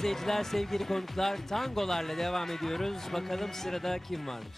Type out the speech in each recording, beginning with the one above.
izleyiciler, sevgili konuklar. Tangolarla devam ediyoruz. Bakalım sırada kim varmış?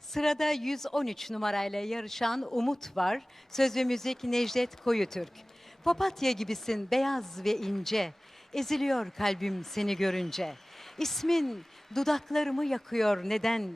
Sırada 113 numarayla yarışan Umut var. Söz ve müzik Necdet Koyutürk. Papatya gibisin beyaz ve ince. Eziliyor kalbim seni görünce. İsmin dudaklarımı yakıyor neden?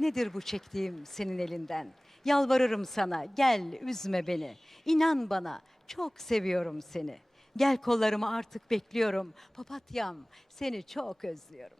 Nedir bu çektiğim senin elinden? Yalvarırım sana gel üzme beni. İnan bana çok seviyorum seni. Gel kollarımı artık bekliyorum. Papatyam seni çok özlüyorum.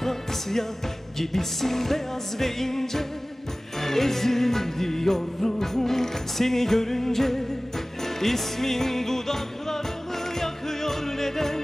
Papatya gibisin beyaz ve ince seni görünce İsmin dudaklarımı yakıyor neden?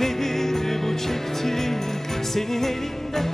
Nedir bu çektiğim senin elinden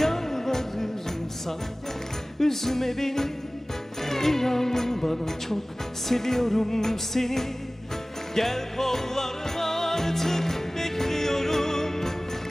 Yalvarırım sana. Gel, üzme beni İnan bana çok seviyorum seni. Gel kollarıma artık bekliyorum.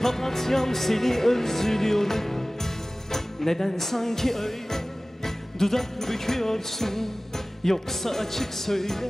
Papatyam seni özlüyorum. Neden sanki öyle dudak büküyorsun Yoksa açık söyle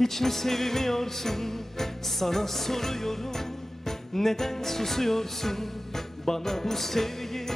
hiç mi sevmiyorsun? Sana soruyorum neden susuyorsun? Bana bu sevgi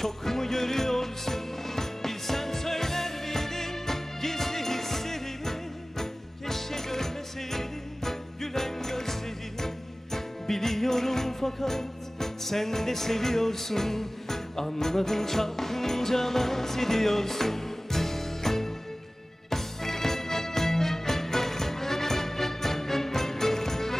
çok mu görüyorsun? Bilsen söyler miydin gizli hislerimi? Keşke görmeseydin gülen gözlerini. Biliyorum fakat sen de seviyorsun Anladım çapkınca naz ediyorsun.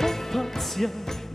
Papatya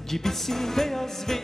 gibisin beyaz ve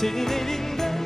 senin elinden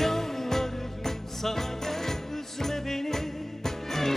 Yalvarırım sana gel üzme beni.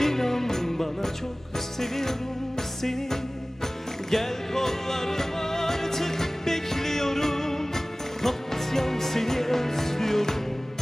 İnan bana çok seviyorum seni. Gel kollarıma artık bekliyorum. Papatyam seni özlüyorum.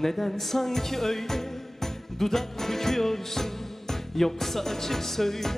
Neden sanki öyle dudak büküyorsun? Yoksa açık söyle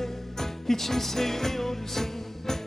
hiç mi sevmiyorsun?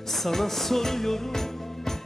Sana soruyorum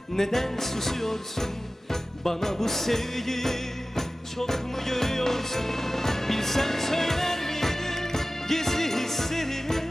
neden susuyorsun Bana bu sevgiyi çok mu görüyorsun? Bilsen söyler miydin gizli hislerimi?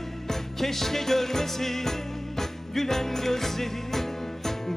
Keşke görmeseydin gülen gözlerini.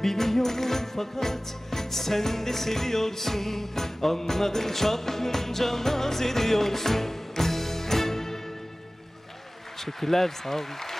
Biliyorum fakat sen de seviyorsun. Anladım çapkınca naz ediyorsun. Teşekkürler sağ olun.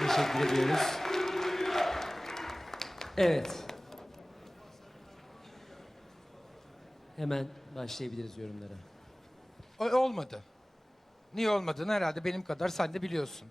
Teşekkür ediyoruz. Evet. Hemen başlayabiliriz yorumlara. O olmadı. Niye olmadığını herhalde benim kadar sen de biliyorsun.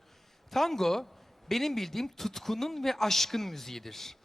Tango benim bildiğim tutkunun ve aşkın müziğidir.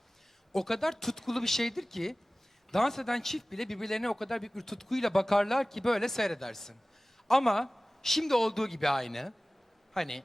O kadar tutkulu bir şeydir ki dans eden çift bile birbirlerine o kadar büyük bir tutkuyla bakarlar ki böyle seyredersin. Ama şimdi olduğu gibi aynı. Hani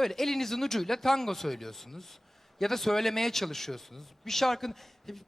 öyle elinizin ucuyla tango söylüyorsunuz ya da söylemeye çalışıyorsunuz. Bir şarkın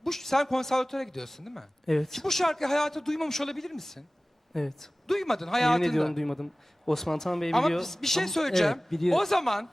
bu sen konservatuvara gidiyorsun değil mi? Evet, Şimdi bu şarkıyı hayata duymamış olabilir misin? evet. Duymadın Yemin hayatında. ediyorum duymadım. Osman Tan Bey Ama biliyor. bir, bir şey Ama- söyleyeceğim. evet, biliyorum. o zaman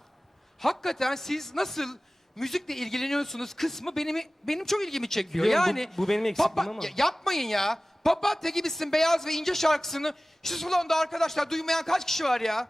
hakikaten siz nasıl müzikle ilgileniyorsunuz kısmı benim benim çok ilgimi çekiyor. Biliyorum, bu- yani bu benim eksikliğim papa- ama. Ya- yapmayın ya. Papatya gibisin beyaz ve ince şarkısını şu salonda arkadaşlar duymayan kaç kişi var ya?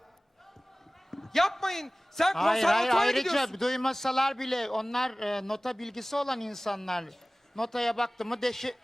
Yapmayın. Sen Hayır hayır konservatuara ayrıca gidiyorsun. duymasalar bile onlar e, nota bilgisi olan insanlar. Notaya baktı mı deşi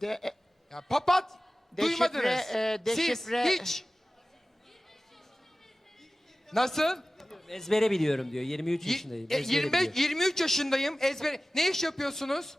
de, e, Ya papat Deşifre, duymadınız. e, deşifre- Siz hiç. Nasıl? Ezbere biliyorum diyor. 23 Y- yaşındayım. e, Ezbere 25 biliyorum. 23 yaşındayım. Ezber. Ne iş yapıyorsunuz?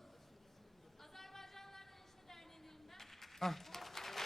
Ah.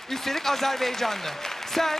Üstelik Azerbaycanlı. Sen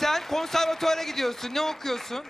sen konservatuvara gidiyorsun. Ne okuyorsun?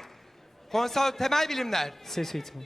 Konsol temel bilimler. Ses eğitimi.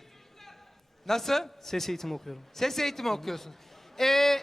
Nasıl? Ses eğitimi okuyorum. Ses eğitimi okuyorsun. Ee,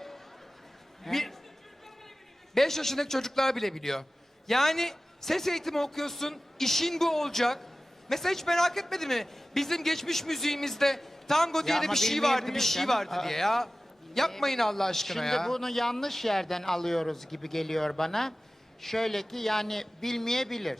bir, beş yaşındaki çocuklar bile biliyor. Yani ses eğitimi okuyorsun, işin bu olacak. Mesela hiç merak etmedin mi? Bizim geçmiş müziğimizde tango diye de ama bir şey vardı, bir bilmeyebilir şey canım. vardı Aa. diye ya. Yapmayın Allah aşkına Şimdi ya. bunu yanlış yerden alıyoruz gibi geliyor bana. Şöyle ki yani bilmeyebilir.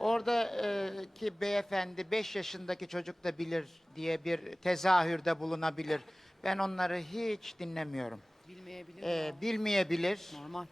Oradaki beyefendi 5 yaşındaki çocuk da bilir diye bir tezahürde bulunabilir. Ben onları hiç dinlemiyorum. Bilmeyebilir. Ee, bilmeyebilir. Normal.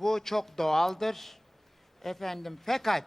Bu çok doğaldır. Efendim fakat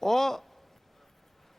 o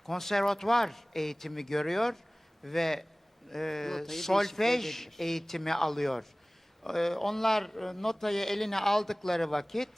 konservatuvar eğitimi görüyor ve e, Notayı solfej eğitimi alıyor. E, onlar e, notayı eline aldıkları vakit,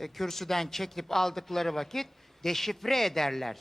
e, kürsüden çekip aldıkları vakit deşifre ederler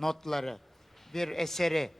notları. Bir eseri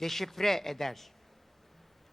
deşifre eder.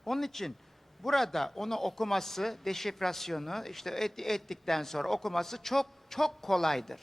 Onun için burada onu okuması, deşifrasyonu işte et- ettikten sonra okuması çok çok kolaydır.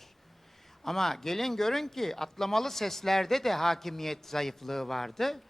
Ama gelin görün ki atlamalı seslerde de hakimiyet zayıflığı vardı.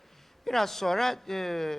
Biraz sonra e,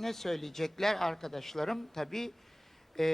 ne söyleyecekler arkadaşlarım tabii e,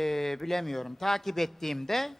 bilemiyorum. Takip ettiğimde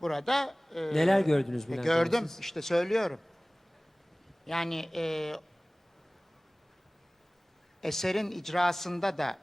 burada e, Neler gördünüz e, Bülent Hanım Gördüm siz? işte söylüyorum. Yani e, eserin icrasında da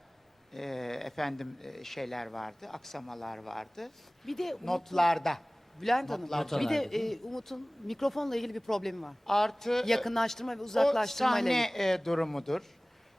e, efendim e, şeyler vardı, aksamalar vardı. Bir de Umut'un- Notlarda. Bülent Hanım. Notlarda. Bir de e, Umut'un mikrofonla ilgili bir problemi var. Artı Yakınlaştırma ve o uzaklaştırma ile sahne ilgili. e, durumudur.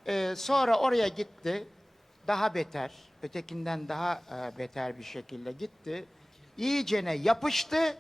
E, sonra oraya gitti. Daha beter, ötekinden daha e, beter bir şekilde gitti. İyicene yapıştı.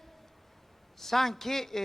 Sanki e,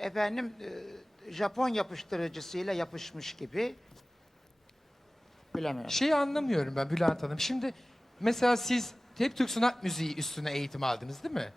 efendim e, Japon yapıştırıcısıyla yapışmış gibi. Bilemiyorum. Şeyi anlamıyorum ben Bülent Hanım. Şimdi mesela siz hep Türk sanat müziği üstüne eğitim aldınız değil mi?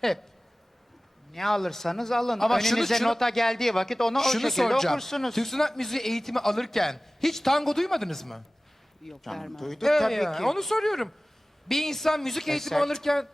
Hep. Ne alırsanız alın. Ama şunu- Önünüze şunu- nota geldiği vakit onu o Şunu şekilde soracağım. okursunuz. Türk sanat müziği eğitimi alırken hiç tango duymadınız mı? Yok Canım, vermem. duyduk Evet tabii ya, ki. Onu soruyorum. Bir insan müzik eğitimi Eser. alırken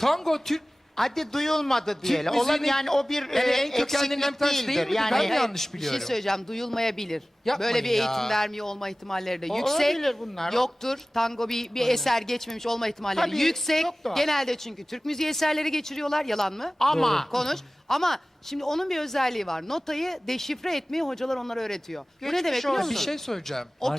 tango Türk Hadi duyulmadı diyelim. Olan müziğinin yani o bir en- e, en kökenlerinden bir eksiklik tanesi değil değildir. mi? Yani Ben de Hayır, yanlış Bir biliyorum. şey söyleyeceğim. Duyulmayabilir. Yapmayın Böyle bir ya. eğitim vermiyor olma ihtimalleri de O- yüksek. olabilir bunlar. Yoktur. Tango bir, bir eser geçmemiş olma ihtimalleri Tabii, yüksek. çok doğal. Genelde çünkü Türk müziği eserleri geçiriyorlar. Yalan mı? Ama- Konuş. Ama şimdi onun bir özelliği var. Notayı deşifre etmeyi hocalar onlara öğretiyor. Bu ne demek biliyor olsun. bir musun? şey söyleyeceğim. O Armağan-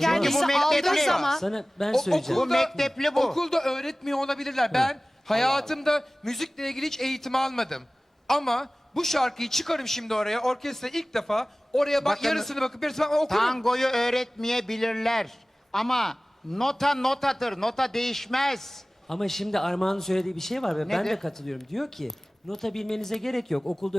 kendisi Bu mektepte aldığı zaman Sana ben O- söyleyeceğim. Bu mektepli bu. Okulda öğretmiyor olabilirler. Ben hayatımda müzikle ilgili hiç eğitim almadım. Ama bu şarkıyı çıkarım şimdi oraya. Orkestra ilk defa oraya bak Bakın- yarısını bakıp yarısını bak okurum. Tangoyu öğretmeyebilirler. Ama nota notadır. Nota değişmez. Ama şimdi Armağan'ın söylediği bir şey var ve ben Nedir? de katılıyorum. Diyor ki nota bilmenize gerek yok. Okulda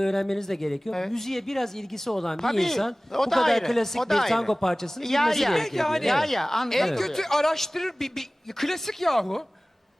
öğrenmeniz de gerek yok. Evet. Müziğe biraz ilgisi olan bir Tabii, insan o bu da kadar ayrı, klasik o da bir ayrı. tango parçasını Ya, bilmesi ya. gerekiyor. Yani- diyor. Ya ya En kötü araştırır bir, bir klasik yahu.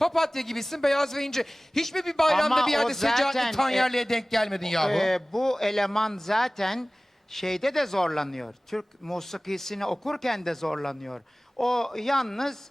Papatya gibisin beyaz ve ince. Hiç mi bir bayramda Ama bir o yerde zaten, Secahattin Tanyerli'ye denk gelmedin yahu? Ee, bu eleman zaten şeyde de zorlanıyor. Türk musikisini okurken de zorlanıyor. O yalnız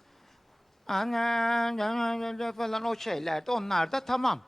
ana falan o şeylerde onlar da tamam.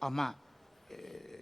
Ama e,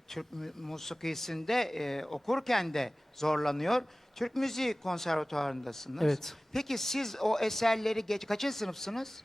Türk musikisinde e, okurken de zorlanıyor. Türk müziği konservatuarındasınız. Evet. Peki siz o eserleri geç kaçıncı sınıfsınız?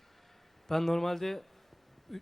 Ben normalde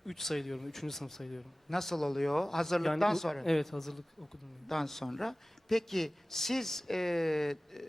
3 sayılıyorum. 3. sınıf sayılıyorum. Nasıl oluyor? Hazırlıktan bu- sonra. Evet hazırlık okudum. ben. sonra. Peki siz e, e,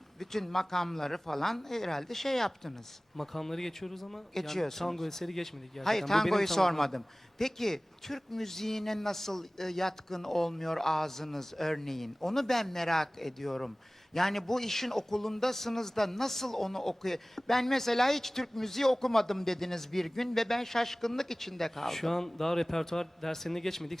bütün makamları falan herhalde şey yaptınız. Makamları geçiyoruz ama Geçiyorsunuz. yani tango eseri geçmedik gerçekten. Hayır Bu benim tangoyu tamamım- sormadım. Peki Türk müziğine nasıl e, yatkın olmuyor ağzınız örneğin? Onu ben merak ediyorum. Yani bu işin okulundasınız da nasıl onu okuyor? Ben mesela hiç Türk müziği okumadım dediniz bir gün ve ben şaşkınlık içinde kaldım. Şu an daha repertuar derslerine geçmedik.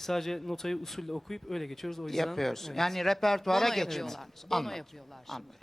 Sadece notayı usulle okuyup öyle geçiyoruz. O yüzden yapıyorsun. evet. Yani repertuara Bono geçiyorsun. yapıyorlar. Bono Anladım. yapıyorlar şimdi. Anladım.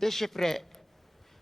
Deşifre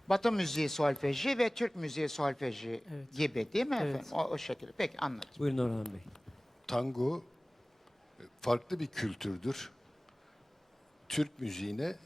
Batı müziği solfeji ve Türk müziği solfeji Evet. gibi değil mi Evet. efendim? O, o şekilde. Peki anladım. Buyurun Orhan Bey. Tango e, farklı bir kültürdür. Türk müziğine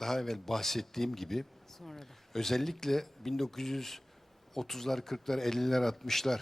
daha evvel bahsettiğim gibi Sonra da. özellikle 1930'lar, 40'lar, 50'ler, 60'lar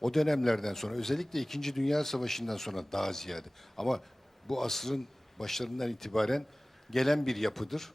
o dönemlerden sonra özellikle 2. Dünya Savaşı'ndan sonra daha ziyade ama bu asrın başlarından itibaren gelen bir yapıdır.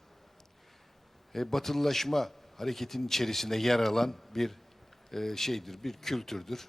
E, batılılaşma hareketinin içerisinde yer alan bir e, şeydir, bir kültürdür.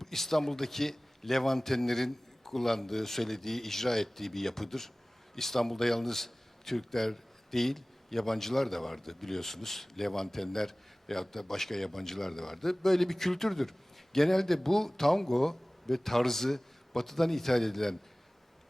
Bu İstanbul'daki Levantenlerin kullandığı, söylediği, icra ettiği bir yapıdır. İstanbul'da yalnız Türkler değil, yabancılar da vardı biliyorsunuz. Levantenler veyahut da başka yabancılar da vardı. Böyle bir kültürdür. Genelde bu tango ve tarzı batıdan ithal edilen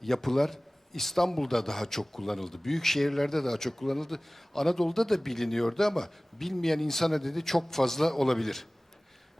yapılar İstanbul'da daha çok kullanıldı. Büyük şehirlerde daha çok kullanıldı. Anadolu'da da biliniyordu ama bilmeyen insana dedi çok fazla olabilir.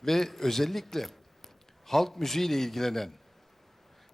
Ve özellikle halk müziğiyle ilgilenen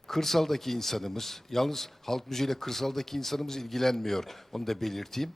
kırsaldaki insanımız, yalnız halk müziğiyle kırsaldaki insanımız ilgilenmiyor, onu da belirteyim.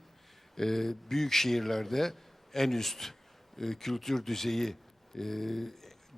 Ee, büyük şehirlerde en üst e, kültür düzeyi e,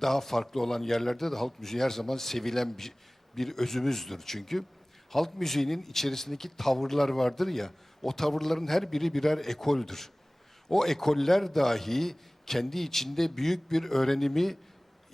daha farklı olan yerlerde de halk müziği her zaman sevilen bir, bir özümüzdür çünkü. Halk müziğinin içerisindeki tavırlar vardır ya, o tavırların her biri birer ekoldür. O ekoller dahi kendi içinde büyük bir öğrenimi,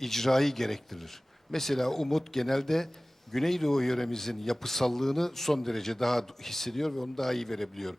icrayı gerektirir. Mesela Umut genelde Güneydoğu yöremizin yapısallığını son derece daha hissediyor ve onu daha iyi verebiliyor.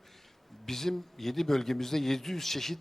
Bizim yedi bölgemizde 700 çeşit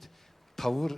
tavır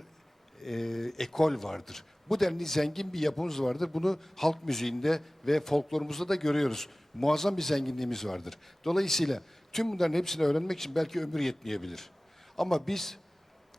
e, ekol vardır. Bu denli zengin bir yapımız vardır. Bunu halk müziğinde ve folklorumuzda da görüyoruz. Muazzam bir zenginliğimiz vardır. Dolayısıyla tüm bunların hepsini öğrenmek için belki ömür yetmeyebilir. Ama biz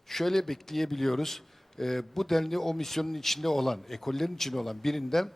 şöyle bekleyebiliyoruz. Ee, bu denli o misyonun içinde olan, ekollerin içinde olan birinden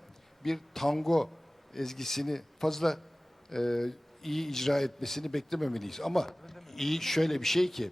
bir tango ezgisini fazla e, iyi icra etmesini beklememeliyiz. Ama iyi şöyle bir şey ki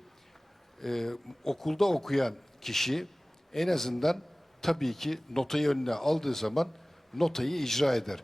e, okulda okuyan kişi en azından tabii ki notayı önüne aldığı zaman notayı icra eder.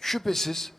Şüphesiz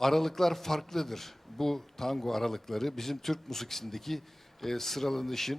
aralıklar farklıdır. Bu tango aralıkları bizim Türk musikisindeki e, sıralanışın,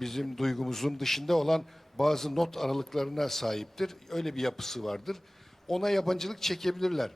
bizim duygumuzun dışında olan bazı not aralıklarına sahiptir. Öyle bir yapısı vardır. Ona yabancılık çekebilirler.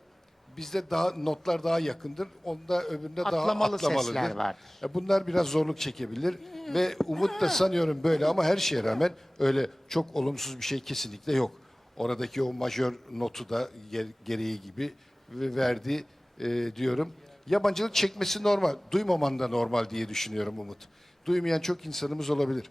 Bizde daha notlar daha yakındır. Onda öbüründe daha Atlamalı atlamalıdır. sesler vardır. E, Bunlar biraz zorluk çekebilir ve Umut da sanıyorum böyle ama her şeye rağmen öyle çok olumsuz bir şey kesinlikle yok. Oradaki o majör notu da ger- gereği gibi ve verdi e, diyorum. Yabancılık çekmesi normal. Duymaman da normal diye düşünüyorum Umut. Duymayan çok insanımız olabilir.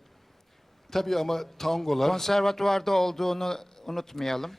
Tabii ama tangolar Konservatuvarda olduğunu unutmayalım.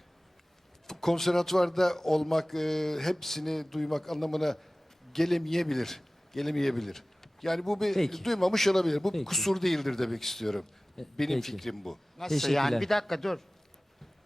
konservatuvarda olmak, e, hepsini duymak anlamına gelemeyebilir. Gelemeyebilir. Yani bu bir Peki. duymamış olabilir. Bu Peki. kusur değildir demek istiyorum. E, Benim peki. fikrim bu. Nasıl Teşekkürler. yani? Bir dakika dur.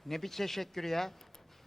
Ne bir teşekkür ya?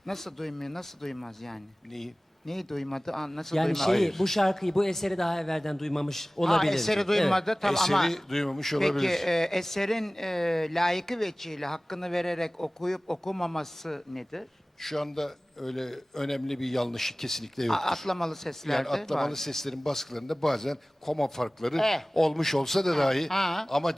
Nasıl duymuyor? Nasıl duymaz yani? Neyi? Neyi duymadı? Aa, Nasıl Yani duymaz? şeyi, Hayır. bu şarkıyı, bu eseri daha evvelden duymamış Ha, olabilir. eseri duymadı tamam Eseri ama duymamış peki olabilir. e, eserin e, layıkı veçiyle hakkını vererek okuyup okumaması nedir? Şu anda öyle önemli bir yanlışı kesinlikle A- yoktur. atlamalı seslerde Yani atlamalı var. seslerin baskılarında bazen koma farkları Eh. olmuş olsa da dahi ha. ama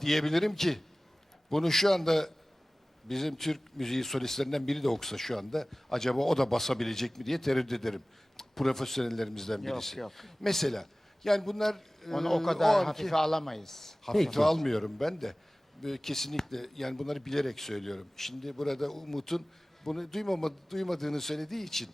diyebilirim ki bunu şu anda bizim Türk müziği solistlerinden biri de okusa şu anda acaba o da basabilecek mi diye tereddüt ederim. Profesyonellerimizden Yok, birisi. yok. Mesela yani bunlar Onu e, o kadar anki- hafife alamayız. Hafife Peki. almıyorum ben de. Ee, Kesinlikle yani bunları bilerek söylüyorum. Şimdi burada Umut'un bunu duymama, duymadığını söylediği için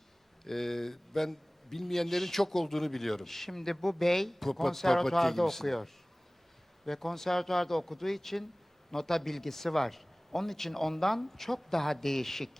e, ben bilmeyenlerin çok olduğunu biliyorum. Şimdi bu bey Papa- konservatuvarda papatya gibisin. okuyor. Ve konservatuvarda okuduğu için nota bilgisi var. Onun için ondan çok daha değişik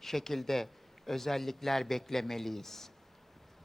şekilde özellikler beklemeliyiz.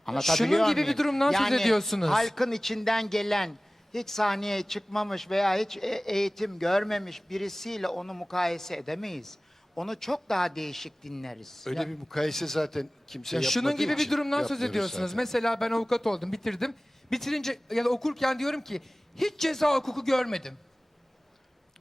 Anlatabiliyor Şunun gibi muyum? bir durumdan söz Yani ediyorsunuz. halkın içinden gelen, hiç sahneye çıkmamış veya hiç e- eğitim görmemiş birisiyle onu mukayese edemeyiz. Onu çok daha değişik dinleriz. Öyle bir mukayese zaten kimse Ya yapmadığı şunun gibi bir için durumdan söz yapmıyoruz ediyorsunuz. zaten. Mesela ben avukat oldum, bitirdim. Bitirince ya da okurken diyorum ki hiç ceza hukuku görmedim.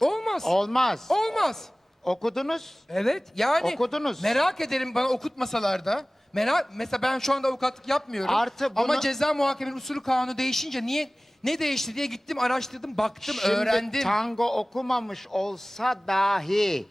Olmaz. Olmaz. Olmaz. Okudunuz. Evet. Yani Okudunuz. merak ederim bana okutmasalar da. Merak mesela ben şu anda avukatlık yapmıyorum. Artı bunu- Ama ceza muhakemenin usulü kanunu değişince niye ne değişti diye gittim araştırdım, baktım, Şimdi öğrendim. tango okumamış olsa dahi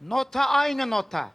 nota aynı nota.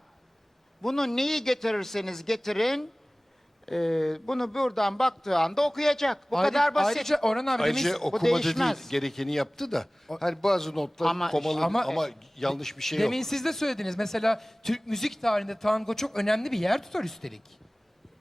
Bunu neyi getirirseniz getirin e, bunu buradan baktığı anda okuyacak. Bu Ayrı- kadar basit. Ayrıca Orhan abi demin Ayrıca bu okumadı değil, değişmez. gerekeni yaptı da. Her bazı notlar Ama- komalı ama, ama- yanlış bir şey demin yok. siz de söylediniz. Mesela Türk müzik tarihinde tango çok önemli bir yer tutar üstelik.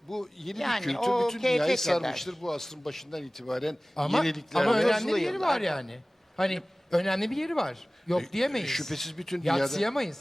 Bu yeni Yani bir kültür o bütün keyfe dünyayı keder. sarmıştır. Bu asrın başından itibaren Ama, yeniliklerle. ama önemli bir yeri var yani. Hani önemli bir yeri var. Yok E, diyemeyiz. şüphesiz bütün dünyada- Yatsıyamayız.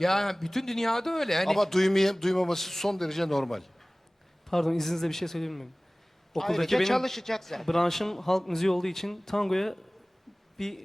Ya bütün dünyada öyle. Hani Ama duymaya, duymaması son derece normal. Pardon izninizle bir şey söyleyebilir miyim? Okuldaki Ayrıca benim çalışacak zaten. branşım halk müziği olduğu için tangoya bir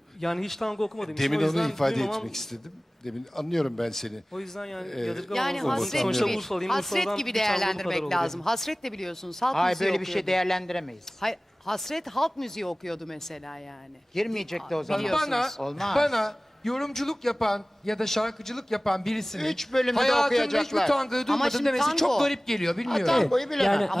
yani hiç tango okumadığım için Demin onu ifade etmek istedim. Demin anlıyorum ben seni. O yüzden yani Ee, yadırgamam Yani hasret Sonuçta gibi, Urfalıyım, hasret Urfa'dan gibi bir tango bu kadar değerlendirmek lazım. Hasret de biliyorsunuz halk Hayır müziği böyle bir şey okuyordu. değerlendiremeyiz. Hayır, hasret halk müziği okuyordu mesela yani. Girmeyecekti o zaman. Biliyorsunuz. bana, Olmaz. bana yorumculuk yapan ya da şarkıcılık yapan birisinin Üç bölümü de hayatında hiçbir okuyacaklar. Ama şimdi demesi tango. çok garip geliyor. Bilmiyorum. Ha, tangoyu bilemem. Yani Ama bu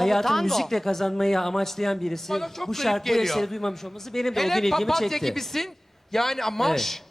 hayatın tango. müzikle kazanmayı amaçlayan birisi Bana çok bu garip şarkı bu geliyor. eseri duymamış olması benim de o gün Hele ilgimi papatya çekti. gibisin. Yani amaş.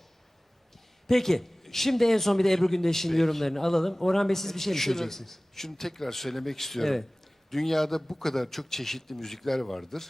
Peki şimdi en son bir de Ebru Gündeş'in yorumlarını alalım. Orhan Bey siz bir şey mi Şunu, söyleyeceksiniz? şunu tekrar söylemek istiyorum. Evet. Dünyada bu kadar çok çeşitli müzikler vardır.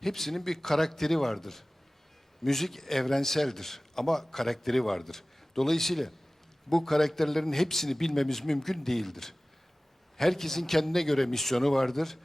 Hepsinin bir karakteri vardır. Müzik evrenseldir ama karakteri vardır. Dolayısıyla bu karakterlerin hepsini bilmemiz mümkün değildir. Herkesin kendine göre misyonu vardır.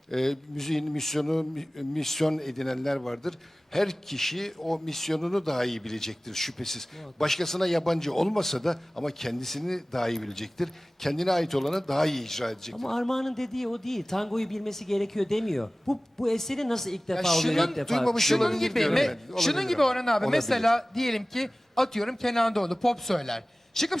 Ee, müziğin misyonu, mi- misyon edinenler vardır. Her kişi o misyonunu daha iyi bilecektir şüphesiz. Başkasına yabancı olmasa da ama kendisini daha iyi bilecektir. Kendine ait olanı daha iyi icra edecektir. Ama Armağan'ın dediği o değil. Tangoyu bilmesi gerekiyor demiyor. Bu bu eseri nasıl ilk Ya defa oluyor şunun ilk defa? duymamış Şunun olabilir gibi, diyorum me- ben. Olabilir şunun gibi ama. Orhan abi. Olabilir. Mesela diyelim ki atıyorum Kenan Doğulu pop söyler. Çıkıp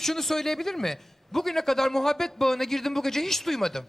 şunu söyleyebilir mi? Bugüne kadar muhabbet bağına girdim bu gece hiç duymadım.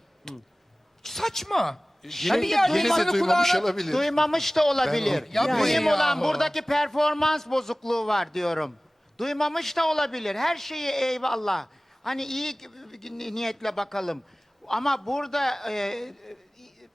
Saçma. Ya bir yerde insanın duymamış kulağına- olabilir. Duymamış da olabilir. Ben- Yapmayın Mühim ya olan bu. buradaki performans bozukluğu var diyorum. Duymamış da olabilir. Her şeyi eyvallah. Hani iyi ni- niyetle bakalım. Ama burada e,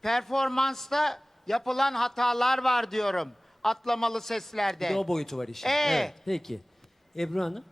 performansta yapılan hatalar var diyorum. Atlamalı seslerde. Bir de o boyutu var işin. Ee? Evet. Peki. Ebru Hanım?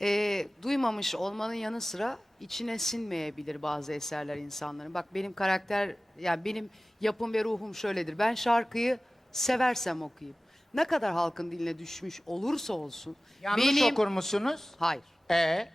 Ee, duymamış olmanın yanı sıra içine sinmeyebilir bazı eserler insanların. Bak benim karakter, yani benim yapım ve ruhum şöyledir. Ben şarkıyı seversem okuyayım. Ne kadar halkın diline düşmüş olursa olsun. Yanlış benim, okur musunuz? Hayır. E,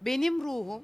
Benim ruhum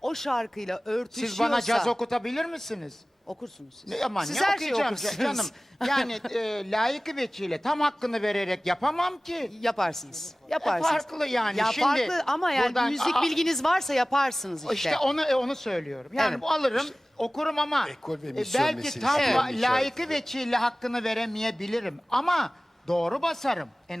o şarkıyla örtüşüyorsa... siz bana caz okutabilir misiniz? Okursunuz siz. Ne, aman siz ne her şeyi okuyacağım okursunuz. canım. Yani e, layıkı veçiyle tam hakkını vererek yapamam ki. Yaparsınız. E, Yaparsınız. farklı yani. Ya Şimdi farklı ama yani buradan- müzik Aa, bilginiz varsa yaparsınız işte. İşte onu e, onu söylüyorum. Yani Evet. bu alırım, okurum ama ekol ve e, misyon belki meselesi tam Evet. la- layıkı veçiyle hakkını veremeyebilirim ama doğru basarım en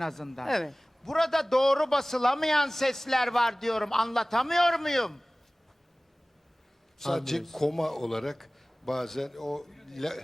azından. Evet. Burada doğru basılamayan sesler var diyorum. Anlatamıyor muyum? Sadece koma olarak bazen o la-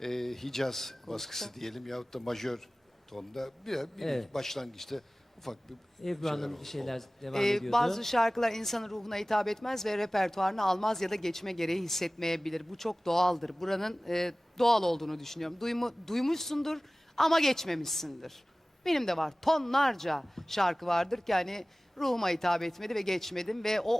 e, Hicaz baskısı diyelim yahut da majör tonda bir, bir Evet. başlangıçta ufak bir Ebru Hanım şeyler devam Ee, ediyordu. bazı şarkılar insanın ruhuna hitap etmez ve repertuarını almaz ya da geçme gereği hissetmeyebilir. Bu çok doğaldır. Buranın e, doğal olduğunu düşünüyorum. Duymu, duymuşsundur ama geçmemişsindir. Benim de var. Tonlarca şarkı vardır ki hani ruhuma hitap etmedi ve geçmedim ve o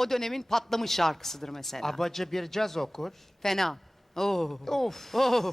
o dönemin patlamış şarkısıdır mesela. Abacı bir caz okur. Fena. Oo. Of. Oo.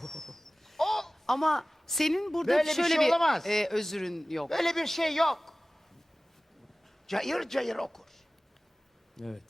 Ama senin burada Böyle bir şöyle şey bir, olamaz. e, özrün yok. Böyle bir şey yok. Cayır cayır okur. Evet.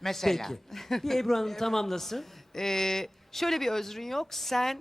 Mesela. Peki. Bir Ebru Hanım tamamlasın. Ee, şöyle bir özrün yok. Sen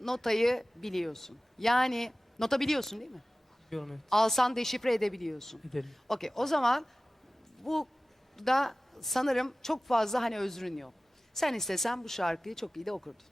notayı biliyorsun. Yani nota biliyorsun değil mi? Diyorum, evet. Alsan deşifre edebiliyorsun. Edelim. Okey. O zaman bu da sanırım çok fazla hani özrün yok. Sen istesen bu şarkıyı çok iyi de okurdun.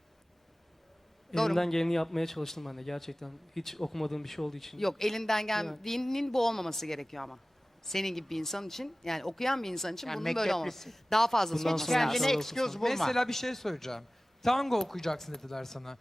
Doğru mu? Elimden geleni yapmaya çalıştım ben de gerçekten. Hiç okumadığım bir şey olduğu için. Yok elinden geldiğinin bu olmaması gerekiyor ama. Senin gibi bir insan için yani okuyan bir insan için Yani bunun böyle mekteplisin. Daha fazlası Bundan olması sonra lazım. Kendine excuse bulma. Mesela bir şey söyleyeceğim. Tango okuyacaksın dediler sana.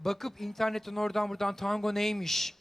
Bakıp internetten oradan buradan tango neymiş?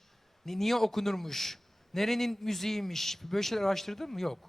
ni- Niye okunurmuş? Nerenin müziğiymiş? Böyle şeyler araştırdın mı? Yok.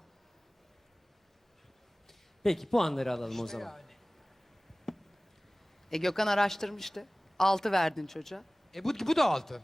Peki puanları alalım o zaman. E Gökhan araştırmıştı. Altı verdin çocuğa. E bu, bu da altı.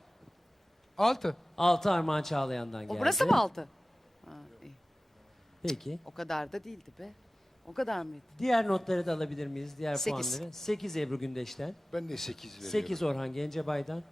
Altı. 6 Armağan Çağlayan'dan geldi. O burası mı altı? Ha, iyi. Peki. O kadar da değildi be. O kadar mıydı? Diğer notları da alabilir miyiz? Diğer Sekiz. puanları. 8 Ebru Gündeş'ten. ben de 8 veriyorum. 8 Orhan Gencebay'dan.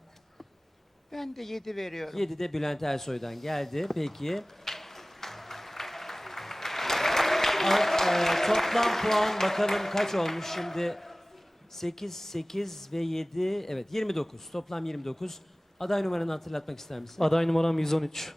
Ben de yedi veriyorum. 7 de Bülent Ersoy'dan geldi. Peki. A- e, toplam puan bakalım kaç olmuş şimdi. 8, 8 ve 7, evet 29. Toplam 29. Aday numaranı hatırlatmak ister misin? Aday numaram 113.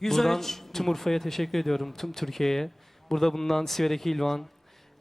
113. Buradan tüm Urfa'ya teşekkür ediyorum, tüm Türkiye'ye. Burada bulunan Siverek İlvan,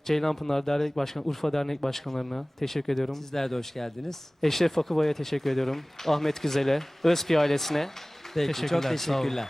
Ceylanpınar Dernek Başkanı, Urfa Dernek Başkanlarına teşekkür ediyorum. Sizler de hoş geldiniz. Eşref Akıbay'a teşekkür ediyorum. Ahmet Güzel'e, Özpi ailesine. Peki, Teşekkürler, çok teşekkürler.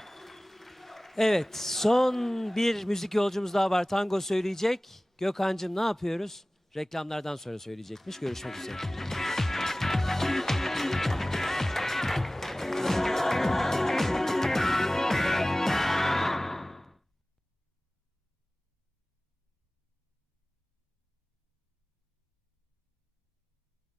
Evet, son bir müzik yolcumuz daha var. Tango söyleyecek. Gökhan'cığım ne yapıyoruz? Reklamlardan sonra söyleyecekmiş. Görüşmek üzere.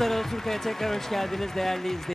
Pop Sarı Turkaya tekrar hoş geldiniz değerli izleyiciler.